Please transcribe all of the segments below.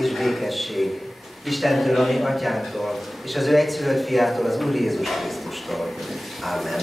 És békesség Istentől, ami atyánktól, és az ő egyszülött fiától, az Úr Jézus Krisztustól. Amen.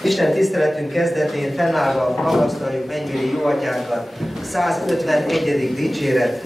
Isten tiszteletünk kezdetén fennállva magasztaljuk mennybéli jó atyánkat a 151. dicséret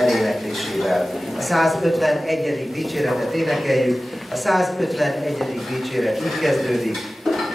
eléneklésével. A 151. dicséretet énekeljük, a 151. dicséret így kezdődik,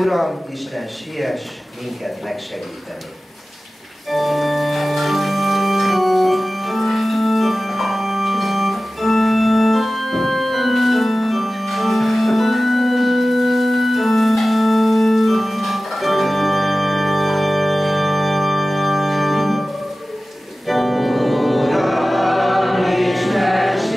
Uram, Isten, siess minket megsegíteni.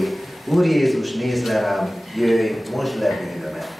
Tiszteletünk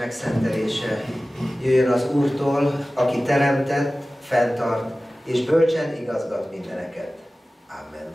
megszentelése jöjjön az Úrtól, aki teremtett, fenntart és bölcsen igazgat mindeneket. Amen.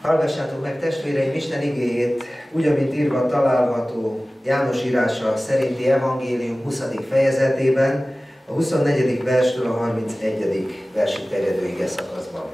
Hallgassátok meg testvéreim Isten igéjét, úgy, amint írva található János írása szerinti evangélium 20. fejezetében, a 24. verstől a 31. versig terjedő ige szakaszban.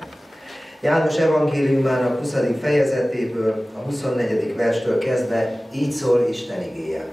János evangéliumának 20. fejezetéből, a 24. verstől kezdve így szól Isten igéje.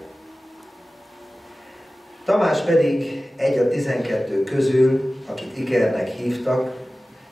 Tamás pedig egy a tizenkettő közül, akit Ikernek hívtak,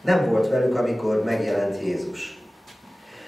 nem volt velük, amikor megjelent Jézus.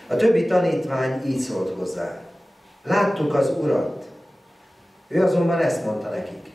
A többi tanítvány így szólt hozzá. Láttuk az Urat. Ő azonban ezt mondta nekik.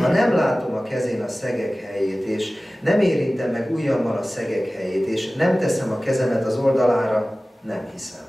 Ha nem látom a kezén a szegek helyét, és nem érintem meg ujjammal a szegek helyét, és nem teszem a kezemet az oldalára, nem hiszem.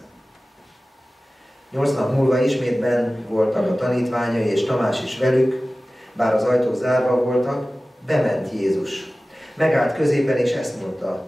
Nyolc nap múlva ismét benn voltak a tanítványai, és Tamás is velük, bár az ajtók zárva voltak, bement Jézus. Megállt középen, és ezt mondta,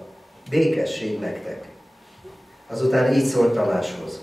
békesség nektek. Azután így szólt Tamáshoz.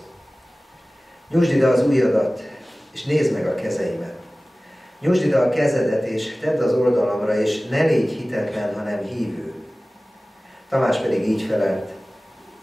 Nyújtsd ide az ujjadat, és nézd meg a kezeimet. Nyújtsd ide a kezedet, és tedd az oldalamra, és ne légy hitetlen, hanem hívő. Tamás pedig így felelt,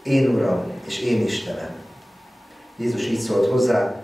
én Uram, és én Istenem. Jézus így szólt hozzá,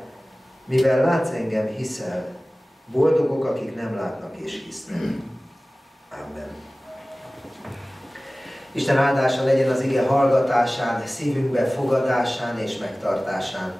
mivel látsz engem, hiszel, boldogok, akik nem látnak és hisznek. Amen. Isten áldása legyen az ige hallgatásán, szívünkbe fogadásán és megtartásán,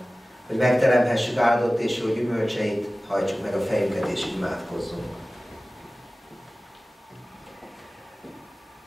hogy megteremhessük áldott és jó gyümölcseit, hajtsuk meg a fejünket és imádkozzunk.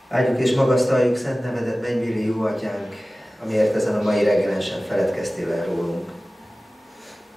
Áldjuk és magasztaljuk Szent Nevedet, mennybéli jó atyánk, amiért ezen a mai reggelen sem feledkeztél el rólunk.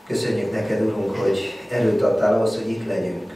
Köszönjük neked, Urunk, hogy erőt adtál ahhoz, hogy itt legyünk,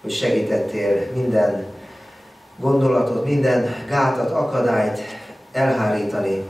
hogy segítettél minden gondolatot, minden gátat, akadályt elhárítani,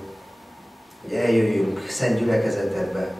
hogy eljöjjünk szent gyülekezetedbe,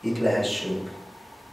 itt lehessünk,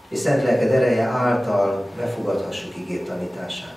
és szent lelked ereje által befogadhassuk igét tanítását.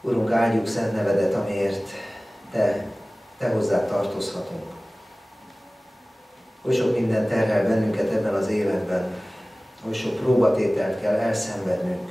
Urunk, áldjuk szent nevedet, amiért Te, Te hozzá tartozhatunk. Oly sok minden terhel bennünket ebben az életben, oly sok próbatételt kell elszenvednünk,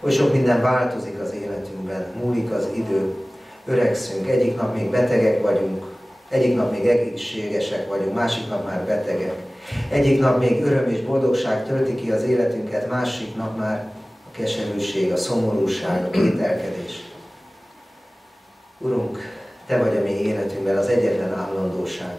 oly sok minden változik az életünkben, múlik az idő, öregszünk, egyik nap még betegek vagyunk, egyik nap még egészségesek vagyunk, másik nap már betegek. Egyik nap még öröm és boldogság tölti ki az életünket, másik nap már a keserűség, a szomorúság, a kételkedés. Urunk, Te vagy a mi életünkben az egyetlen állandóság.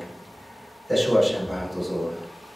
Te sohasem változol.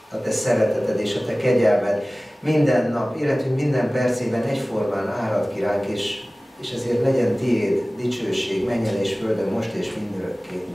A Te szereteted és a Te kegyelmed minden nap, életünk minden percében egyformán árad ki ránk, és, és ezért legyen Tiéd dicsőség, menjen és földön most és mindörökké.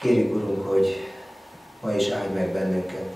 Kérjük, Urunk, hogy ma is áldj meg bennünket.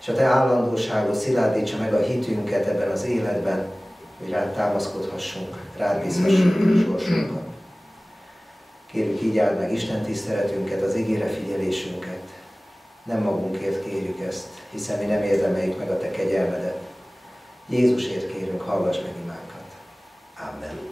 És a Te állandóságot szilárdítsa meg a hitünket ebben az életben, hogy rád támaszkodhassunk, rád bízhassunk sorsunkat. Kérjük, így áld meg Isten tiszteletünket, az ígére figyelésünket. Nem magunkért kérjük ezt, hiszen mi nem érdemeljük meg a Te kegyelmedet. Jézusért kérünk, hallgass meg imánkat. Amen.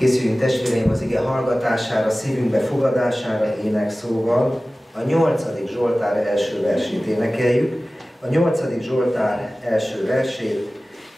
Készüljünk testvéreim az ige hallgatására, szívünkbe fogadására ének szóval. A nyolcadik Zsoltár első versét énekeljük. A nyolcadik Zsoltár első versét.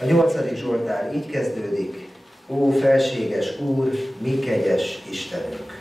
A nyolcadik Zsoltár így kezdődik. Ó, felséges Úr, mi kegyes Istenünk!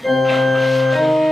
thank you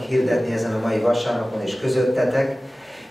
hirdetni ezen a mai vasárnapon és közöttetek.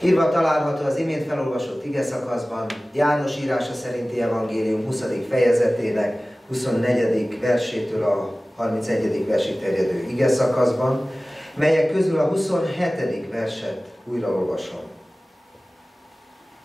Írva található az imént felolvasott ige szakaszban, János írása szerinti evangélium 20. fejezetének 24. versétől a 31. versig terjedő ige szakaszban, melyek közül a 27. verset újraolvasom.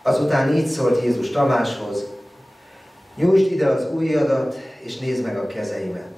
Azután így szólt Jézus Tamáshoz, nyújtsd ide az ujjadat, és nézd meg a kezeimet.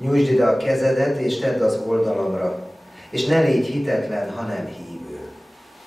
Nyújtsd ide a kezedet, és tedd az oldalamra és ne légy hitetlen, hanem hívő.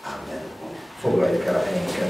Amen. Foglaljuk el a helyünket.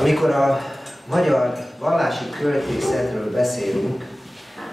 Amikor a magyar vallási költészetről beszélünk,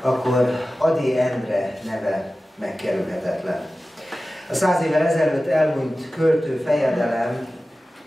akkor Adi Endre neve megkerülhetetlen. A száz évvel ezelőtt elhunyt költő fejedelem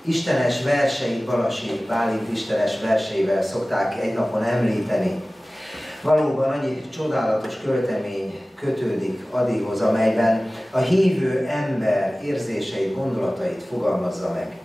istenes versei, Balasi Bálint istenes verseivel szokták egy napon említeni. Valóban annyi csodálatos költemény kötődik Adihoz, amelyben a hívő ember érzéseit, gondolatait fogalmazza meg.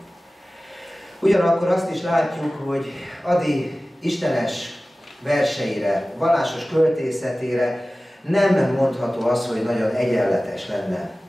Ugyanakkor azt is látjuk, hogy Adi istenes verseire, vallásos költészetére nem mondható az, hogy nagyon egyenletes lenne.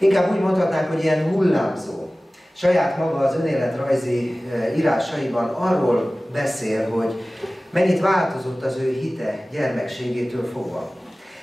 Inkább úgy mondhatnánk, hogy ilyen hullámzó. Saját maga az önéletrajzi eh, írásaiban arról beszél, hogy mennyit változott az ő hite gyermekségétől fogva.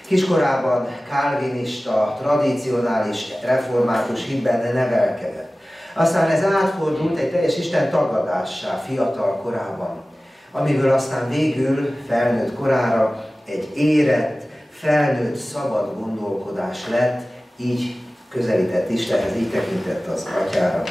Kiskorában kálvinista, tradicionális, református hitben nevelkedett. Aztán ez átfordult egy teljes Isten tagadássá fiatal korában, amiből aztán végül felnőtt korára egy érett, felnőtt, szabad gondolkodás lett, így közelített Istenhez, így tekintett az atyára.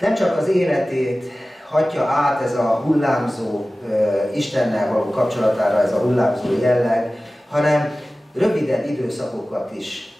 Nem csak az életét hatja át ez a hullámzó Istennel való kapcsolatára, ez a hullámzó jelleg, hanem rövidebb időszakokat is,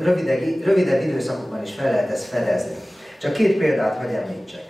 rövidebb, rövidebb időszakokban is fel lehet ezt fedezni. Csak két példát hagy említsek.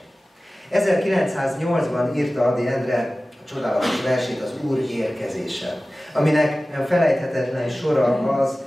1908-ban írta Adi Endre a csodálatos versét az Úr érkezése, aminek felejthetetlen sora az,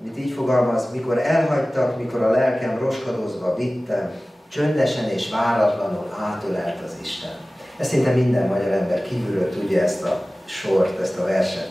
amit így fogalmaz, mikor elhagytak, mikor a lelkem roskadozva vittem, csöndesen és váratlanul átölelt az Isten. Ezt szinte minden magyar ember kívülről tudja ezt a sort, ezt a verset.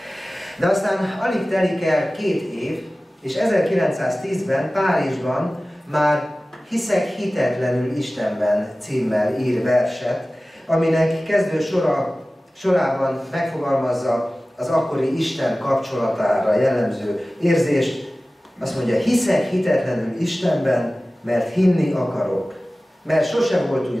De aztán alig telik el két év, és 1910-ben Párizsban már Hiszek hitetlenül Istenben címmel ír verset, aminek kezdő sora, sorában megfogalmazza az akkori Isten kapcsolatára jellemző érzést. Azt mondja, hiszek hitetlenül Istenben, mert hinni akarok, mert sose volt úgy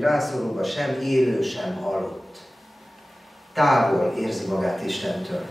rászorulva sem élő, sem halott. Távol érzi magát Istentől.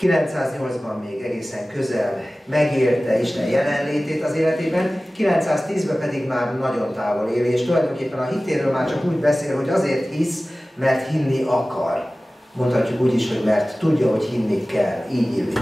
908-ban még egészen közel megérte Isten jelenlétét az életében, 910-ben pedig már nagyon távol él, és tulajdonképpen a hitéről már csak úgy beszél, hogy azért hisz, mert hinni akar. Mondhatjuk úgy is, hogy mert tudja, hogy hinni kell, így illik.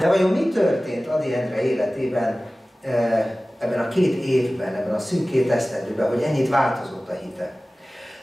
De vajon mi történt Adi Endre életében eh, ebben a két évben, ebben a szűk két esztendőben, hogy ennyit változott a hite?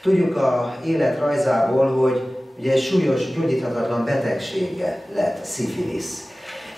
Tudjuk a életrajzából, hogy ugye egy súlyos, gyógyíthatatlan betegsége lett szifilisz.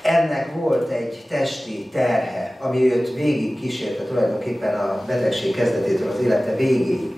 Ennek volt egy testi terhe, ami őt végig kísérte tulajdonképpen a betegség kezdetétől az élete végéig.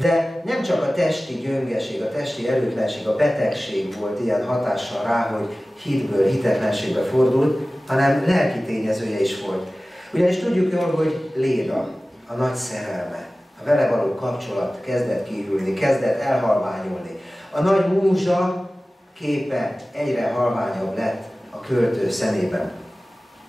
De nem csak a testi gyöngeség, a testi erőtlenség, a betegség volt ilyen hatással rá, hogy hitből hitetlenségbe fordult, hanem lelki tényezője is volt. Ugyanis tudjuk jól, hogy Léda, a nagy szerelme, a vele való kapcsolat kezdett kívülni, kezdett elhalványulni. A nagy múzsa képe egyre halványabb lett a költő szemében.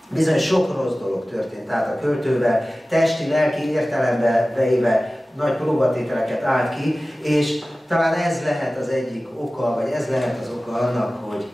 Bizony sok rossz dolog történt tehát a költővel, testi, lelki értelembe veive nagy próbatételeket állt ki, és talán ez lehet az egyik oka, vagy ez lehet az oka annak, hogy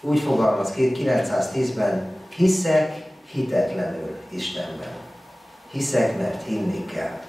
úgy fogalmaz 910-ben, hiszek hitetlenül Istenben. Hiszek, mert hinni kell.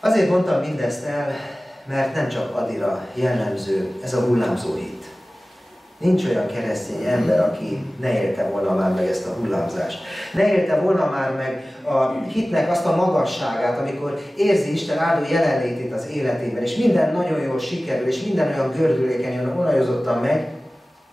Azért mondtam mindezt el, mert nem csak Adira jellemző ez a hullámzó hit. Nincs olyan keresztény ember, aki ne élte volna már meg ezt a hullámzást. Ne élte volna már meg a hitnek azt a magasságát, amikor érzi Isten áldó jelenlétét az életében, és minden nagyon jól sikerül, és minden olyan gördülékenyen olajozottan meg,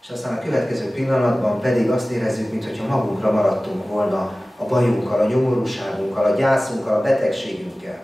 és aztán a következő pillanatban pedig azt érezzük, mintha magunkra maradtunk volna a bajunkkal, a nyomorúságunkkal, a gyászunkkal, a betegségünkkel.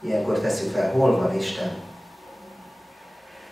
Ilyenkor teszünk fel, hol van Isten?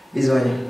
Bizony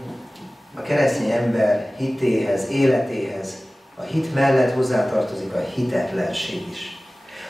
a keresztény ember hitéhez, életéhez, a hit mellett hozzátartozik a hitetlenség is.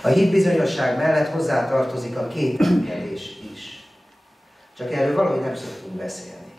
A hit bizonyosság mellett hozzátartozik a kételkedés is. Csak erről valahogy nem szoktunk beszélni.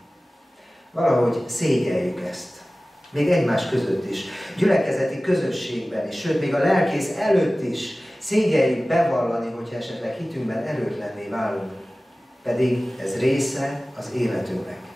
Valahogy szégyeljük ezt. Még egymás között is. Gyülekezeti közösségben is, sőt még a lelkész előtt is szégyeljük bevallani, hogyha esetleg hitünkben erőtlenné válunk. Pedig ez része az életünknek.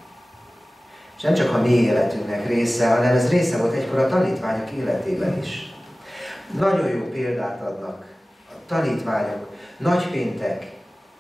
És nem csak a mi életünknek része, hanem ez része volt egykor a tanítványok életében is. Nagyon jó példát adnak a tanítványok. Nagypéntek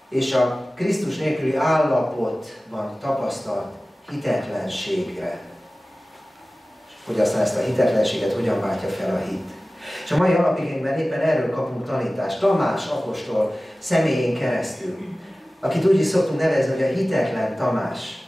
és a Krisztus nélküli állapotban tapasztalt hitetlenségre. Hogy aztán ezt a hitetlenséget hogyan váltja fel a hit. És a mai alapigényben éppen erről kapunk tanítást. Tamás apostol személyén keresztül, akit úgy is szoktunk nevezni, hogy a hitetlen Tamás.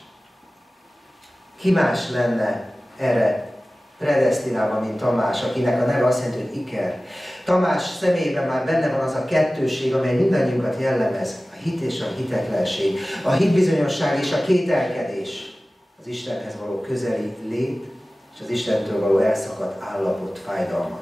Ki más lenne erre predestinálva, mint Tamás, akinek a neve azt jelenti, hogy Iker. Tamás személyében már benne van az a kettőség, amely mindannyiunkat jellemez, a hit és a hitetlenség, a hitbizonyosság és a kételkedés, az Istenhez való közeli lét, és az Istentől való elszakadt állapot fájdalma.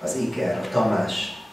Az Iker, a Tamás.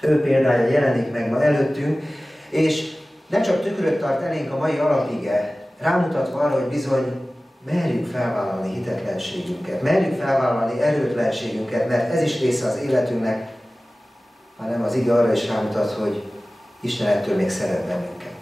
Ő példája jelenik meg ma előttünk, és nem csak tükröt tart elénk a mai alapige, rámutatva arra, hogy bizony merjük felvállalni hitetlenségünket, merjük felvállalni erőtlenségünket, mert ez is része az életünknek, hanem az ige arra is rámutat, hogy Isten ettől még szeret bennünket.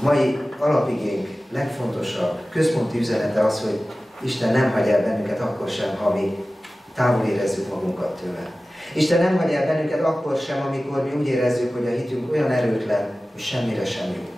A mai alapigénk legfontosabb, központi üzenete az, hogy Isten nem hagy el bennünket akkor sem, ha mi távol érezzük magunkat tőle. Isten nem hagy el bennünket akkor sem, amikor mi úgy érezzük, hogy a hitünk olyan erőtlen, hogy semmire sem jó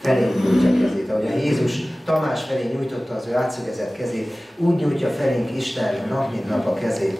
felénk nyújtja kezét. Ahogy a Jézus Tamás felé nyújtotta az ő átszögezett kezét, úgy nyújtja felénk Isten nap mint nap a kezét,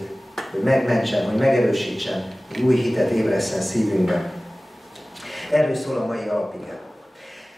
hogy megmentsen, hogy megerősítsen, hogy új hitet ébreszten szívünkben. Erről szól a mai alapige.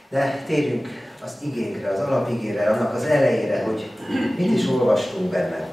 De térjünk az igénkre, az alapigére, annak az elejére, hogy mit is olvastunk benne.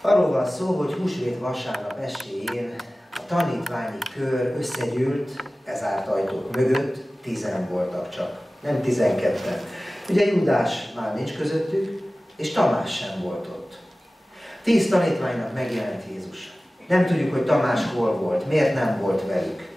Arról van szó, hogy húsvét vasárnap estéjén a tanítványi kör összegyűlt, ezárt ajtók mögött, tizen voltak csak, nem tizenketten. Ugye Judás már nincs közöttük, és Tamás sem volt ott. Tíz tanítványnak megjelent Jézus. Nem tudjuk, hogy Tamás hol volt, miért nem volt velük.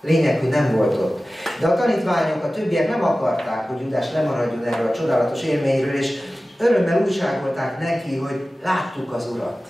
Lényeg, hogy nem volt ott. De a tanítványok, a többiek nem akarták, hogy Judás lemaradjon erről a csodálatos élményről, és örömmel újságolták neki, hogy láttuk az Urat.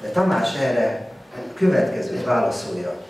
De Tamás erre következőt válaszolja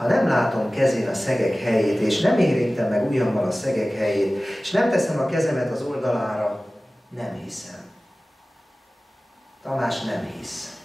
ha nem látom kezén a szegek helyét, és nem érintem meg ujjammal a szegek helyét, és nem teszem a kezemet az oldalára, nem hiszem. Tamás nem hisz.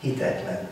Hitetlen.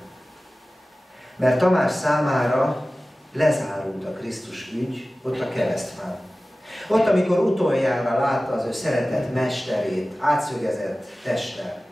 Mert Tamás számára lezárult a Krisztus ügy ott a keresztfán. Ott, amikor utoljára látta az ő szeretett mesterét, átszögezett testtel,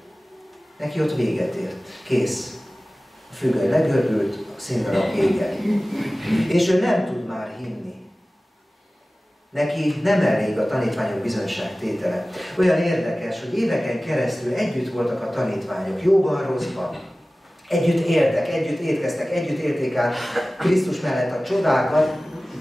neki ott véget ért. Kész. Függöny legördült, a színdarab éget. És ő nem tud már hinni. Neki nem elég a tanítványok tétele. Olyan érdekes, hogy éveken keresztül együtt voltak a tanítványok, jóban, rosszban. Együtt éltek, együtt étkeztek, együtt élték át Krisztus mellett a csodákat,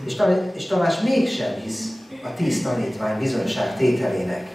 és, és Tamás mégsem hisz a tíz tanítvány bizonyság tételének.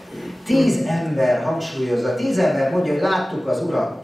Tíz ember hangsúlyozza, tíz ember mondja, hogy láttuk az Urat,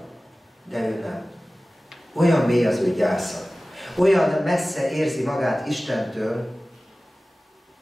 de ő nem. Olyan mély az ő gyásza. Olyan messze érzi magát Istentől,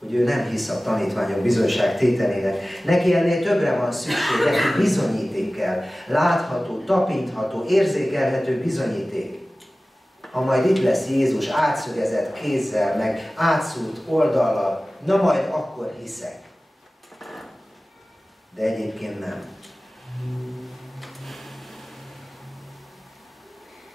hogy ő nem hisz a tanítványok bizonyság tételének. Neki ennél többre van szükség, neki bizonyíték kell. Látható, tapintható, érzékelhető bizonyíték. Ha majd itt lesz Jézus átszögezett kézzel, meg átszúrt oldallal, na majd akkor hiszek. De egyébként nem.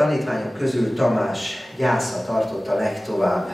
Tanítványok közül Tamás gyásza tartotta legtovább,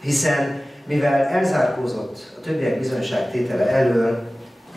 hiszen mivel elzárkózott a többiek bizonyságtétele elől,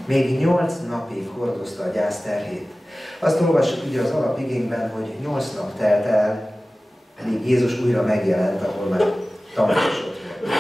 még nyolc napig hordozta a gyász terhét. Azt olvassuk ugye az alapigényben, hogy nyolc nap telt el, míg Jézus újra megjelent, ahol már Tamás ott volt.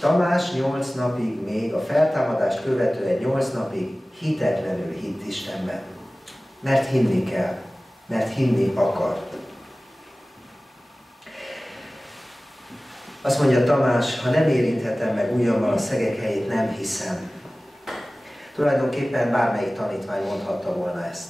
Tamás nyolc napig még, a feltámadást követően nyolc napig hitetlenül hitt Istenben. Mert hinni kell mert hinni akart. Azt mondja Tamás, ha nem érinthetem meg ujjammal a szegek helyét, nem hiszem. Tulajdonképpen bármelyik tanítvány mondhatta volna ezt.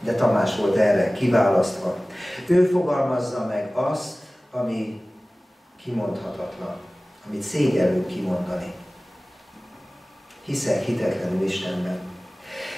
De Tamás volt erre kiválasztva. Ő fogalmazza meg azt, ami kimondhatatlan, amit szégyellő kimondani. Hiszek hitetlenül Istenben.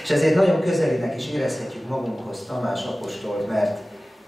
És ezért nagyon közelinek is érezhetjük magunkhoz Tamás apostolt, mert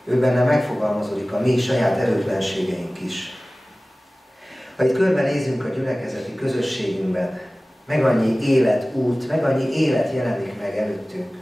ő benne megfogalmazódik a mi saját erőtlenségeink is. Ha itt körbenézünk a gyülekezeti közösségünkben, meg annyi életút, meg annyi élet jelenik meg előttünk.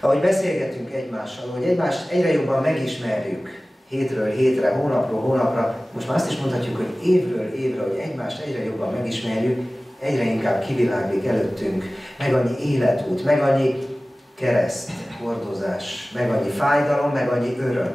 Ahogy beszélgetünk egymással, hogy egymást egyre jobban megismerjük, hétről hétre, hónapról hónapra, most már azt is mondhatjuk, hogy évről évre, hogy egymást egyre jobban megismerjük, egyre inkább kiviláglik előttünk, meg annyi életút, meg annyi kereszt, hordozás, meg annyi fájdalom, meg annyi öröm.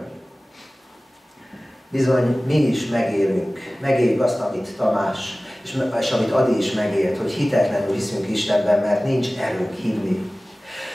Bizony mi is megélünk, megéljük azt, amit Tamás, és, és amit Adi is megélt, hogy hitetlenül hiszünk Istenben, mert nincs erőnk hinni.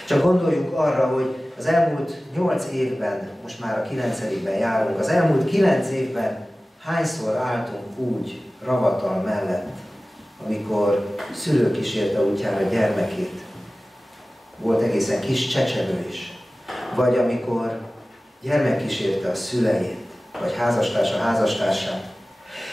Csak gondoljunk arra, hogy az elmúlt nyolc évben, most már a kilencedikben járunk, az elmúlt kilenc évben hányszor álltunk úgy ravatal mellett, amikor szülő kísérte útjára gyermekét. Volt egészen kis csecsemő is. Vagy amikor gyermek kísérte a szüleit, vagy házastársa házastársát.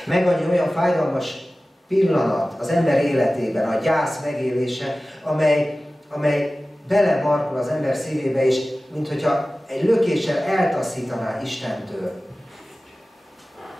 Meg annyi olyan fájdalmas pillanat az ember életében, a gyász megélése, amely, amely belemarkol az ember szívébe, és mint hogyha egy lökéssel eltaszítaná Istentől.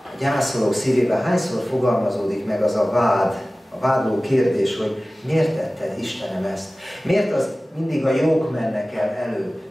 A gyászolók szívében hányszor fogalmazódik meg az a vád, a vádló kérdés, hogy miért tetted Istenem ezt? Miért az mindig a jók mennek el előbb?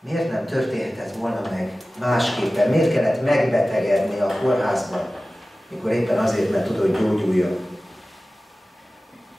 Miért nem történhetett volna meg másképpen? Miért kellett megbetegedni a kórházban, mikor éppen azért, mert tudod, gyógyuljon?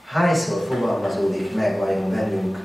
Hányszor fogalmazódik meg vajon bennünk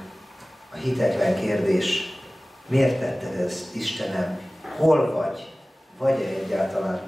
a hitetlen kérdés, miért tetted ezt, Istenem? Hol vagy? Vagy-e egyáltalán?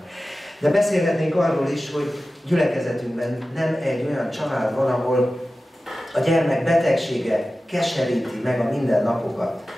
De beszélhetnénk arról is, hogy gyülekezetünkben nem egy olyan család van, ahol a gyermek betegsége keseríti meg a mindennapokat.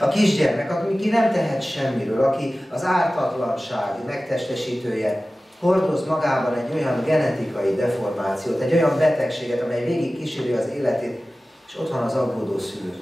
A kisgyermek, aki nem tehet semmiről, aki az ártatlanság megtestesítője, hordoz magában egy olyan genetikai deformációt, egy olyan betegséget, amely végig kíséri az életét, és ott van az aggódó szülő,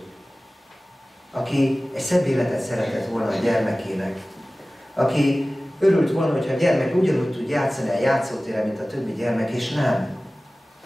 aki egy szebb életet szeretett volna a gyermekének, aki örült volna, hogyha a gyermek ugyanúgy tud játszani a játszótéren, mint a többi gyermek, és nem.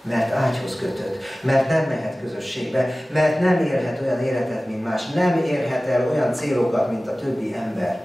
Mert ágyhoz kötött, mert nem mehet közösségbe, mert nem élhet olyan életet, mint más, nem érhet el olyan célokat, mint a többi ember.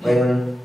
Vajon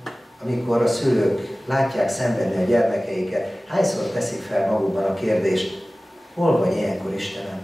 amikor a szülők látják szenvedni a gyermekeiket, hányszor teszik fel magukban a kérdést, hol vagy ilyenkor Istenem?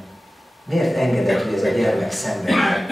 Miért engedett, hogy ez a gyermek szenvedjen?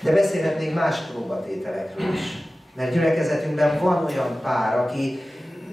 De beszélhetnénk más próbatételekről is. Mert gyülekezetünkben van olyan pár, aki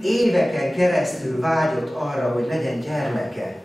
éveken keresztül vágyott arra, hogy legyen gyermeke.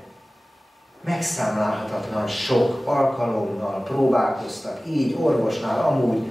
Megszámlálhatatlan sok alkalommal próbálkoztak, így, orvosnál, amúgy,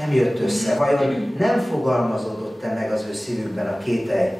nem jött össze. Vajon nem fogalmazódott-e meg az ő szívükben a kételj?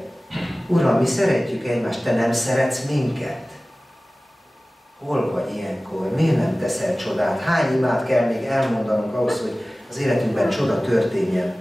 Uram, mi szeretjük egymást, te nem szeretsz minket? Hol vagy ilyenkor? Miért nem teszel csodát? Hány imát kell még elmondanunk ahhoz, hogy az életünkben csoda történjen?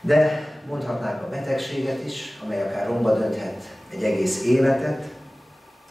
De mondhatnánk a betegséget is, amely akár romba dönthet egy egész életet,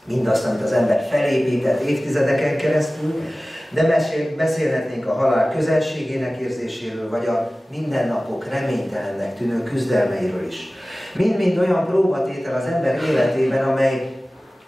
mindazt, amit az ember felépített évtizedeken keresztül, de beszélhetnénk a halál közelségének érzéséről, vagy a mindennapok reménytelennek tűnő küzdelmeiről is. Mind-mind olyan próbatétel az ember életében, amely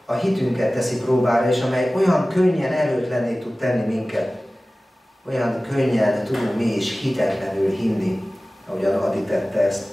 a hitünket teszi próbára, és amely olyan könnyen erőtlenné tud tenni minket. Olyan könnyen tudunk mi is hitetlenül hinni, ahogyan Adi tette ezt.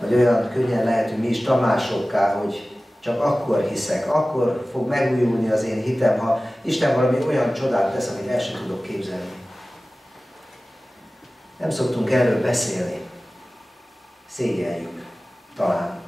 Vagy olyan könnyen lehetünk mi is Tamásokká, hogy csak akkor hiszek, akkor fog megújulni az én hitem, ha Isten valami olyan csodát tesz, amit el sem tudok képzelni. Nem szoktunk erről beszélni. Szégyeljük, talán.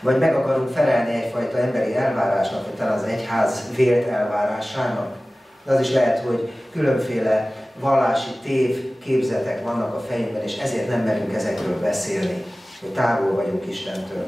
Vagy meg akarunk felelni egyfajta emberi elvárásnak, vagy talán az egyház vélt elvárásának. De az is lehet, hogy különféle vallási tév képzetek vannak a fejünkben, és ezért nem merünk ezekről beszélni, hogy távol vagyunk Istentől.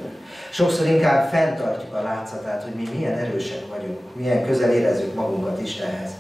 Sokszor inkább fenntartjuk a látszatát, hogy mi milyen erősek vagyunk, milyen közel érezzük magunkat Istenhez.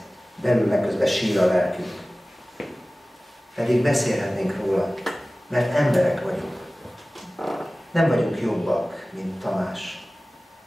Belül meg közben sír a lelkünk. Pedig beszélhetnénk róla, mert emberek vagyunk. Nem vagyunk jobbak, mint Tamás.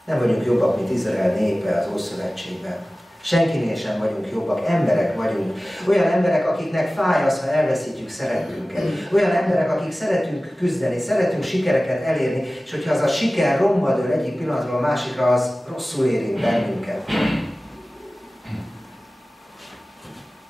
Nem vagyunk jobbak, mint Izrael népe az Ószövetségben. Senkinél sem vagyunk jobbak, emberek vagyunk. Olyan emberek, akiknek fáj az, ha elveszítjük szeretünket. Olyan emberek, akik szeretünk küzdeni, szeretünk sikereket elérni, és hogyha az a siker romba dől egyik pillanatról a másikra, az rosszul érint bennünket.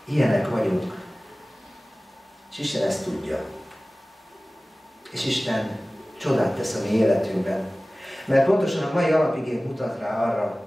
Ilyenek vagyunk. És Isten ezt tudja. És Isten csodát tesz a mi életünkben. Mert pontosan a mai alapigény mutat rá arra,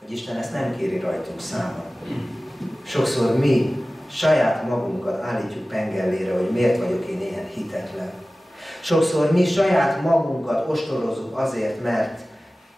hogy Isten ezt nem kéri rajtunk számon. Sokszor mi saját magunkat állítjuk pengellére, hogy miért vagyok én ilyen hitetlen. Sokszor mi saját magunkat ostorozunk azért, mert,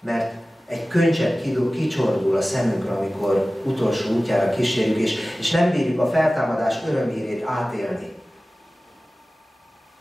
mert egy könycsepp kicsordul a szemünkre, amikor utolsó útjára kísérjük, és, és nem bírjuk a feltámadás örömérét átélni.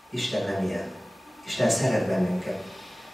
Isten nem ilyen. Isten szeret bennünket.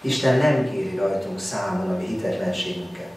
Isten nem kéri rajtunk számon a mi hitetlenségünket.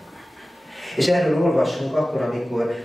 És erről olvasunk akkor, amikor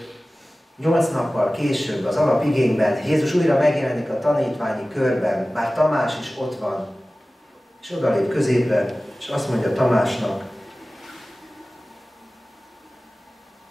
nyolc nappal később az alapigényben Jézus újra megjelenik a tanítványi körben, már Tamás is ott van, és odalép középre, és azt mondja Tamásnak,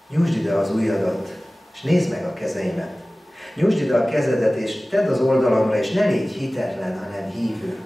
nyújtsd ide az ujjadat, és nézd meg a kezeimet. Nyújtsd ide a kezedet, és tedd az oldalamra, és ne légy hitetlen, hanem hívő.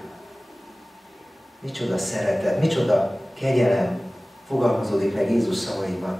Micsoda szeretet, micsoda kegyelem fogalmazódik meg Jézus szavaiban.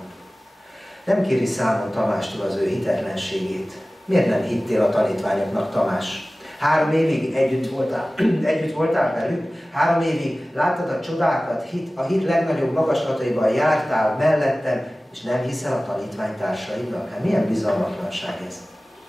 Nem kéri számon Tamástól az ő hitetlenségét. Miért nem hittél a tanítványoknak, Tamás? Három évig együtt voltál, együtt voltál velük? Három évig láttad a csodákat, hit, a hit legnagyobb magaslataiban jártál mellettem, és nem hiszel a tanítványtársaidnak? Hát milyen bizalmatlanság ez?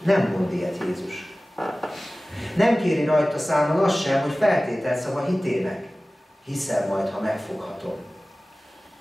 Nem mond ilyet Jézus. Nem kéri rajta számon azt sem, hogy feltételszab a hitének. Hiszel majd, ha megfoghatom.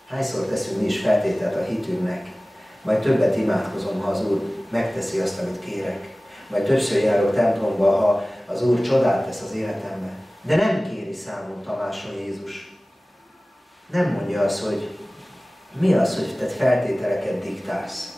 Hányszor teszünk mi is feltételt a hitünknek? Majd többet imádkozom, ha az Úr megteszi azt, amit kérek. Majd többször járok templomba, ha az Úr csodát tesz az életemben. De nem kéri számon Tamásról Jézus. Nem mondja azt, hogy mi az, hogy te feltételeket diktálsz.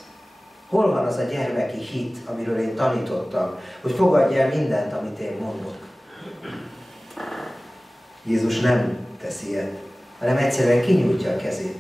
Hol van az a gyermeki hit, amiről én tanítottam, hogy fogadj el mindent, amit én mondok. Jézus nem teszi ilyet, hanem egyszerűen kinyújtja a kezét.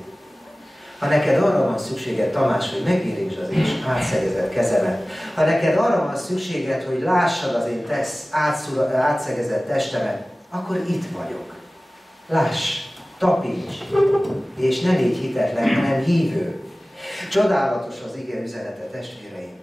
Ha neked arra van szükséged, Tamás, hogy megérintsd az én átszegezett kezemet, ha neked arra van szükséged, hogy lássad az én tesz, átszegezett testemet, akkor itt vagyok. Láss, tapints, és ne légy hitetlen, hanem hívő. Csodálatos az ige üzenete, testvéreim.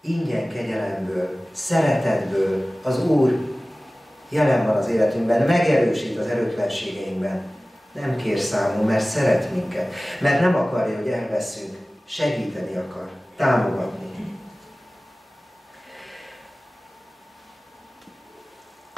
Ingyen kegyelemből, szeretetből az Úr jelen van az életünkben, megerősít az erőtlenségeinkben. Nem kér számú, mert szeret minket, mert nem akarja, hogy elveszünk, segíteni akar, támogatni.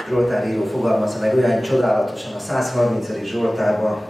Zsoltár író fogalmazza meg olyan csodálatosan a 130. Zsoltárban,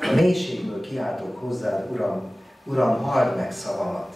a mélységből kiáltok hozzád, Uram, Uram, halld meg szavamat.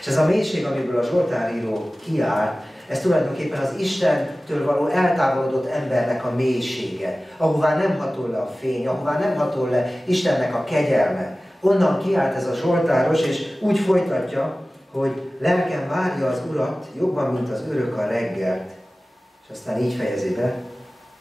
És ez a mélység, amiből a Zsoltár író kiáll, ez tulajdonképpen az Istentől való eltávolodott embernek a mélysége, ahová nem hatol le a fény, ahová nem hatol le Istennek a kegyelme. Onnan kiállt ez a Zsoltáros, és úgy folytatja, hogy lelkem várja az Urat jobban, mint az örök a reggelt. És aztán így fejezi be,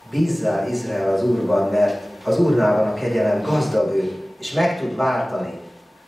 bízzál Izrael az Úrban, mert az Úrnál van a kegyelem, gazdag ő, és meg tud váltani,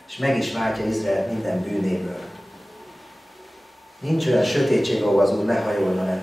és meg is váltja Izrael minden bűnéből. Nincs olyan sötétség, ahova az Úr ne hajolna le.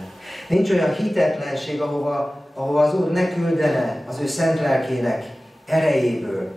Nincs olyan hitetlenség, ahova, ahova az Úr ne küldene az ő szent lelkének erejéből.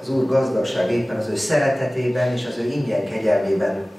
Az Úr gazdagság éppen az ő szeretetében és az ő ingyen kegyelmében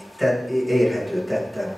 érhető tette.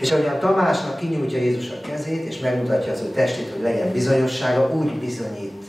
És ahogyan Tamásnak kinyújtja Jézus a kezét, és megmutatja az ő testét, hogy legyen bizonyossága, úgy bizonyít,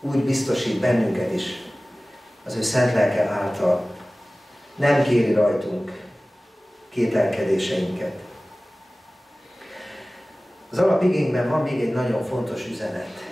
úgy biztosít bennünket is az ő szent lelke által, nem kéri rajtunk kételkedéseinket. Az alapigényben van még egy nagyon fontos üzenet.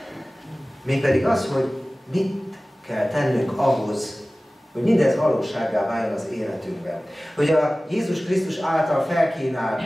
Mégpedig az, hogy mit kell tennünk ahhoz, hogy mindez valóságá váljon az életünkben. Hogy a Jézus Krisztus által felkínált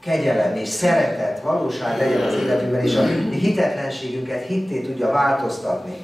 kegyelem és szeretet valóság legyen az életünkben, és a hitetlenségünket hitté tudja változtatni.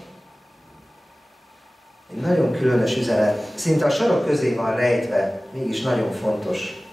Nagyon különös üzenet, szinte a sorok közé van rejtve, mégis nagyon fontos.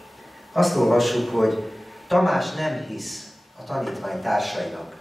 Azt olvassuk, hogy Tamás nem hisz a tanítvány társainak.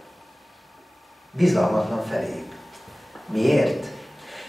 Bizalmatlan feléjük. Miért?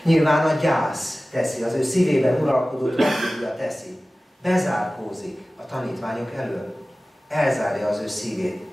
Nyilván a gyász teszi, az ő szívében uralkodó tragédia teszi. Bezárkózik a tanítványok elől. Elzárja az ő szívét.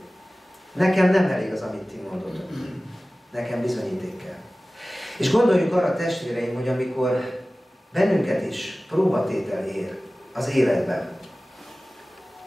Nekem nem elég az, amit ti mondotok. Nekem bizonyíték kell. És gondoljuk arra testvéreim, hogy amikor bennünket is próbatétel ér az életben,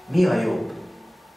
mi a jobb?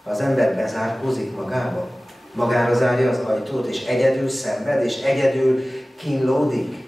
Ha az ember bezárkózik magába, magára zárja az ajtót, és egyedül szenved, és egyedül kínlódik?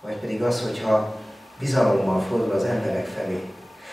Vagy pedig az, hogyha bizalommal fordul az emberek felé,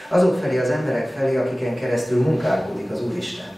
Azok felé az emberek felé, akiken keresztül munkálkodik az Úristen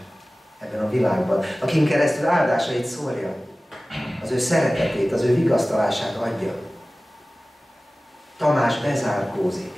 ebben a világban, akin keresztül áldásait szórja, az ő szeretetét, az ő vigasztalását adja. Tamás bezárkózik.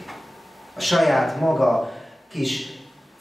A saját maga kis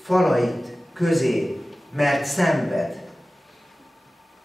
falait közé, mert szenved.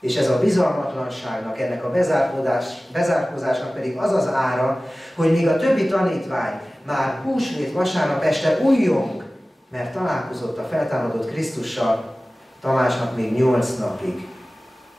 És ez a bizalmatlanságnak, ennek a bezárkózás, bezárkózásnak pedig az az ára, hogy míg a többi tanítvány már húsvét vasárnap este újjong, mert találkozott a feltámadott Krisztussal, Tamásnak még nyolc napig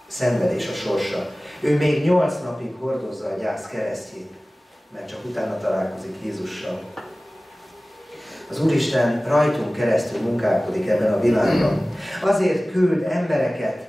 szenvedés a sorsa. Ő még nyolc napig hordozza a gyász keresztjét, mert csak utána találkozik Jézussal. Az Úristen rajtunk keresztül munkálkodik ebben a világban. Azért küld embereket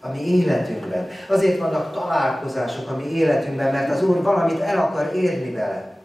a mi életünkben. Azért vannak találkozások a mi életünkben, mert az Úr valamit el akar érni vele.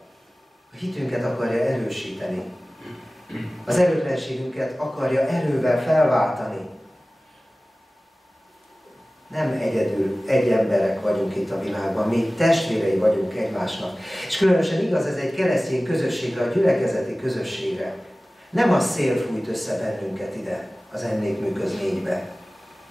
A hitünket akarja erősíteni. Az erőtlenségünket akarja erővel felváltani. Nem egyedül, egy emberek vagyunk itt a világban, mi testvérei vagyunk egymásnak. És különösen igaz ez egy keresztény közösségre, a gyülekezeti közösségre. Nem a szél fújt össze bennünket ide, az emlékműköz négybe.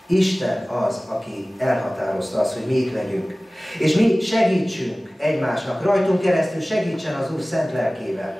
Isten az, aki elhatározta azt, hogy mi itt legyünk. És mi segítsünk egymásnak, rajtunk keresztül segítsen az Úr szent lelkével.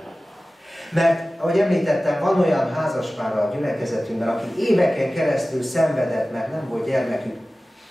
Mert, ahogy említettem, van olyan házaspár a gyülekezetünkben, aki éveken keresztül szenvedett, mert nem volt gyermekük,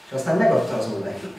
és aztán megadta az Úr nekik.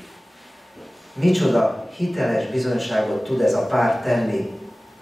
Micsoda hiteles bizonyságot tud ez a pár tenni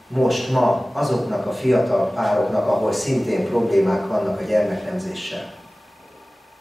most, ma azoknak a fiatal pároknak, ahol szintén problémák vannak a gyermeknemzéssel,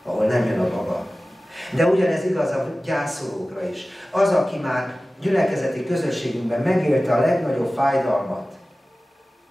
ahol nem jön a baba. De ugyanez igaz a gyászolókra is. Az, aki már gyülekezeti közösségünkben megélte a legnagyobb fájdalmat,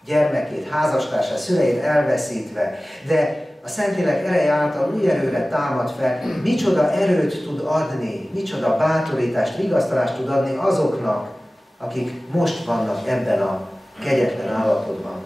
gyermekét, házastársát, szüleit elveszítve, de a Szentlélek ereje által új erőre támad fel, micsoda erőt tud adni, micsoda bátorítást, vigasztalást tud adni azoknak, akik most vannak ebben a kegyetlen állapotban.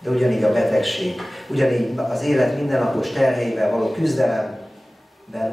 De ugyanígy a betegség, ugyanígy az élet mindennapos terheivel való küzdelemben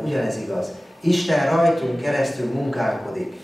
ugyanez igaz. Isten rajtunk keresztül munkálkodik.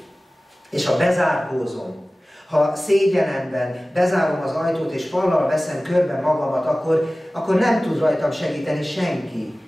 És ha bezárkózom, ha szégyenemben bezárom az ajtót és fallal veszem körbe magamat, akkor, akkor nem tud rajtam segíteni senki.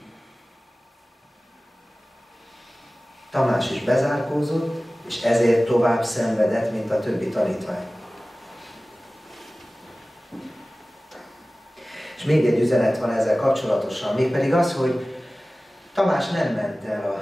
Tamás is bezárkózott, és ezért tovább szenvedett, mint a többi tanítvány. És még egy üzenet van ezzel kapcsolatosan, mégpedig az, hogy Tamás nem ment el a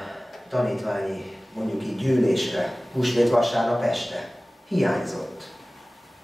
tanítványi, mondjuk így gyűlésre, húsvét vasárnap este. Hiányzott.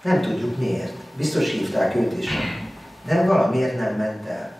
Nem tudjuk miért. Biztos hívták őt is. De valamiért nem ment el.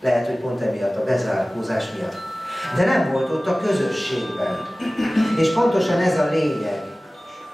Lehet, hogy pont emiatt a bezárkózás miatt. De nem volt ott a közösségben. És pontosan ez a lényeg,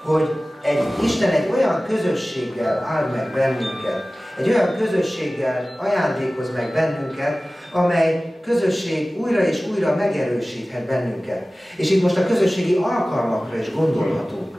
hogy egy, Isten egy olyan közösséggel áll meg bennünket, egy olyan közösséggel ajándékoz meg bennünket, amely közösség újra és újra megerősíthet bennünket. És itt most a közösségi alkalmakra is gondolhatunk.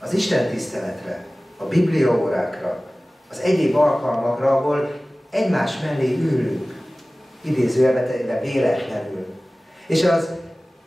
Az Isten tiszteletre, a bibliaórákra, az egyéb alkalmakra, ahol egymás mellé ülünk, idézőjelbe véletlenül. És, az,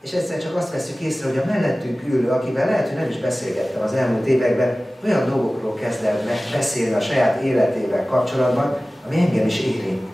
és egyszer csak azt veszük észre, hogy a mellettünk ülő, akivel lehet, hogy nem is beszélgettem az elmúlt években, olyan dolgokról kezd el beszélni a saját életével kapcsolatban, ami engem is érint,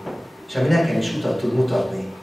és ami nekem is utat tud mutatni.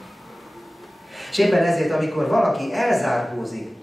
És éppen ezért, amikor valaki elzárkózik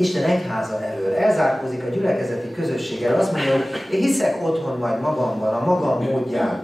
Isten egyháza elől, elzárkózik a gyülekezeti közösséggel, azt mondja, hogy én hiszek otthon majd magamban, a magam módján.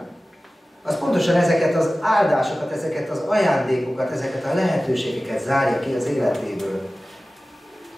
Az pontosan ezeket az áldásokat, ezeket az ajándékokat, ezeket a lehetőségeket zárja ki az életéből.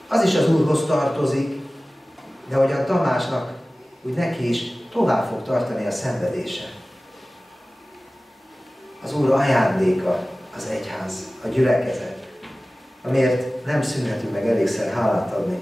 Az is az Úrhoz tartozik, de hogy a Tamásnak, úgy neki is tovább fog tartani a szenvedése. Az Úr ajándéka az egyház, a gyülekezet amiért nem szünhetünk meg elégszer hálát adni.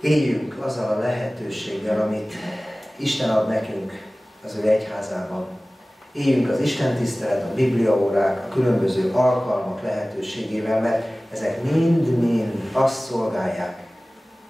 Éljünk azzal a lehetőséggel, amit Isten ad nekünk az ő egyházában. Éljünk az Isten tisztelet, a bibliaórák, a különböző alkalmak lehetőségével, mert ezek mind-mind azt szolgálják,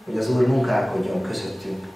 hogy az Úr munkálkodjon közöttünk.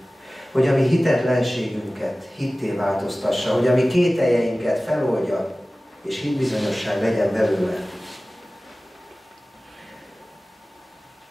Hogy a mi hitetlenségünket hitté változtassa, hogy a mi kételjeinket feloldja, és hitbizonyosság legyen belőle.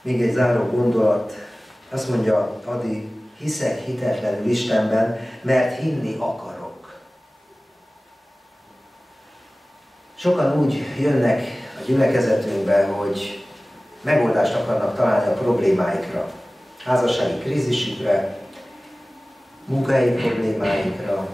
Még egy záró gondolat, azt mondja Adi, hiszek hitetlenül Istenben, mert hinni akarok. Sokan úgy jönnek a gyülekezetünkbe, hogy megoldást akarnak találni a problémáikra, házassági krízisükre, munkahelyi problémáikra,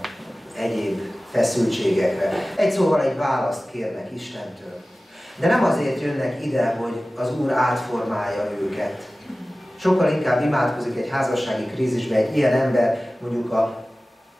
egyéb feszültségekre. Egy szóval egy választ kérnek Istentől. De nem azért jönnek ide, hogy az Úr átformálja őket. Sokkal inkább imádkozik egy házassági krízisbe egy ilyen ember, mondjuk a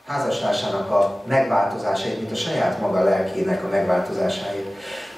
házastársának a megváltozásáért, mint a saját maga lelkének a megváltozásáért.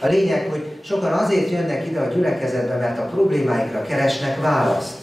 A lényeg, hogy sokan azért jönnek ide a gyülekezetbe, mert a problémáikra keresnek választ.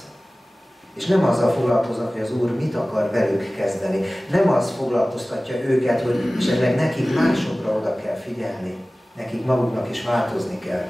És nem azzal foglalkoznak, hogy az Úr mit akar velük kezdeni. Nem az foglalkoztatja őket, hogy esetleg nekik másokra oda kell figyelni. Nekik maguknak is változni kell.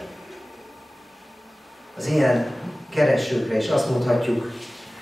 Az ilyen keresőkre is azt mondhatjuk,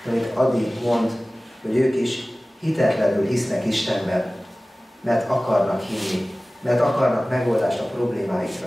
amit Adi mond, hogy ők is hitetlenül hisznek Istenben, mert akarnak hinni, mert akarnak megoldást a problémáikra.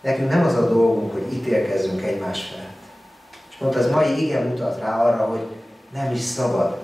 Nekünk nem az a dolgunk, hogy ítélkezzünk egymás felett. Pont az mai igen mutat rá arra, hogy nem is szabad.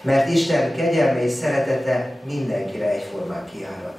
Mert Isten kegyelme és szeretete mindenkire egyformán kiárad.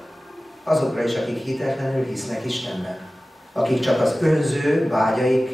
Azokra is, akik hitetlenül hisznek Istenben. Akik csak az önző vágyaik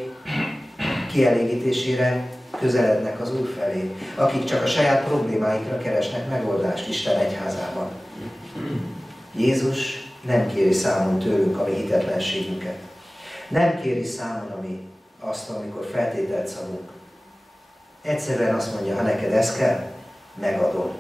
kielégítésére közelednek az Úr felé, akik csak a saját problémáikra keresnek megoldást Isten egyházában. Jézus nem kéri számon tőlünk a mi hitetlenségünket. Nem kéri számon ami azt, amikor feltételt szabunk. Egyszerűen azt mondja, ha neked ez kell, megadom.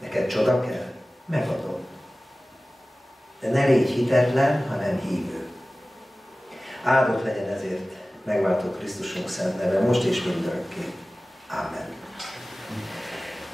Neked csoda kell, megadom. De ne légy hitetlen, hanem hívő. Áldott legyen ezért megváltó Krisztusunk szent neve, most és mindörökké. Amen.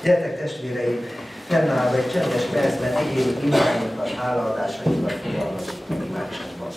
Gyertek testvéreim, fennállva egy csendes percben egyéni imányokat, hálaadásainkat fogalmazunk imádságban.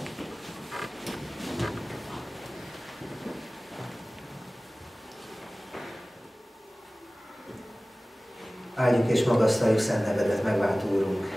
Áldjuk és magasztaljuk Szent nevedet, megváltó Úrunk,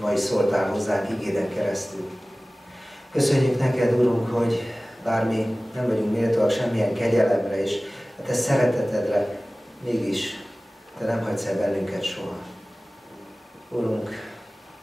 ma is szóltál hozzánk igéden keresztül. Köszönjük neked, Urunk, hogy bár mi nem vagyunk méltóak semmilyen kegyelemre és a te szeretetedre, mégis te nem hagysz el bennünket soha. Urunk,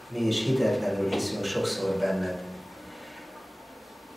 mi is hitetlenül hiszünk sokszor benned.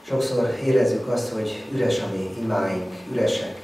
Sokszor érezzük azt, hogy üres a mi imáink, üresek.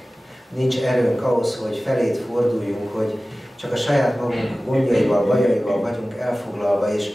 Nincs erőnk ahhoz, hogy felét forduljunk, hogy csak a saját magunk gondjaival, bajaival vagyunk elfoglalva, és,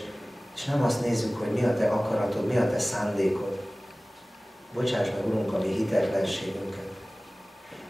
és nem azt nézzük, hogy mi a te akaratod, mi a te szándékod. Bocsáss meg, Urunk, a mi hitetlenségünket.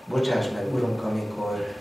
Bocsáss meg, Urunk, amikor,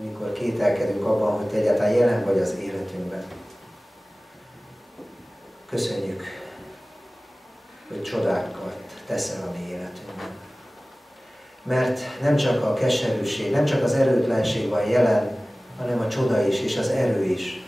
amikor kételkedünk abban, hogy Te egyáltalán jelen vagy az életünkben. Köszönjük, hogy csodákat teszel a mi életünkben. Mert nem csak a keserűség, nem csak az erőtlenség van jelen, hanem a csoda is, és az erő is.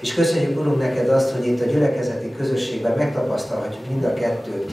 És köszönjük, Urunk, neked azt, hogy itt a gyülekezeti közösségben megtapasztalhatjuk mind a kettőt.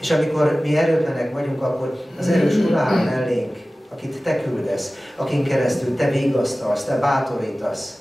És amikor mi erőtlenek vagyunk, akkor az erős Úr áll mellénk, akit Te küldesz, akin keresztül Te vigasztalsz, Te bátorítasz,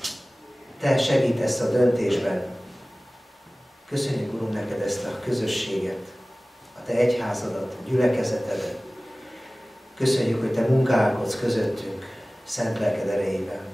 Te segítesz a döntésben. Köszönjük, Urunk, neked ezt a közösséget, a Te egyházadat, a gyülekezetedet. Köszönjük, hogy Te munkálkodsz közöttünk, szent lelked erejében.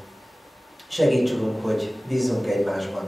Segíts, Urunk, hogy bízzunk egymásban,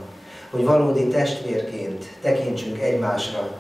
hogy valódi testvérként tekintsünk egymásra,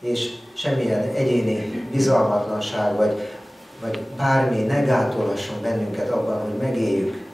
és semmilyen egyéni bizalmatlanság, vagy, vagy bármi ne gátolhasson bennünket abban, hogy megéljük